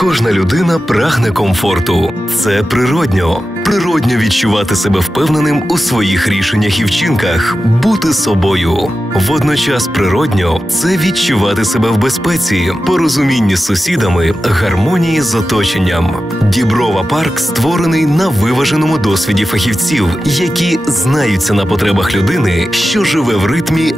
Кожна людина прагне комфорту. Це природньо. Природньо відчувати себе впевненим у своїх рішеннях і вчинках, бути собою. Водночас природньо це відчувати себе в безпеці, порозумінні з сусідами, гармонії з оточенням. Діброва парк створений на виваженому досвіді фахівців, які знаються на потребах людини, що живе в ритмі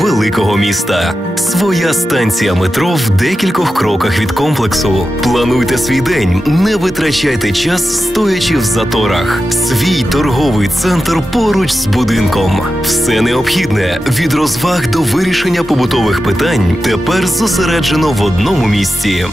великого міста. Своя станція метро в декількох кроках від комплексу. Плануйте свій день, не витрачайте час, стоячи в заторах. Свій торговий центр поруч з будинком. Все необхідне від розваг до вирішення побутових питань тепер зосереджено в одному місці.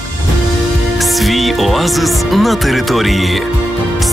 Свій оазис на території.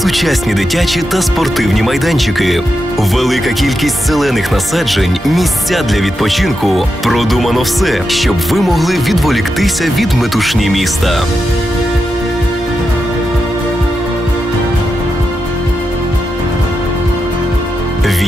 Сучасні дитячі та спортивні майданчики, велика кількість зелених насаджень, місця для відпочинку. Продумано все, щоб ви могли відволіктися від метушні міста.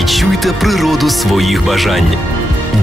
Відчуйте природу своїх бажань.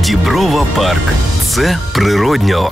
Діброва парк це природньо.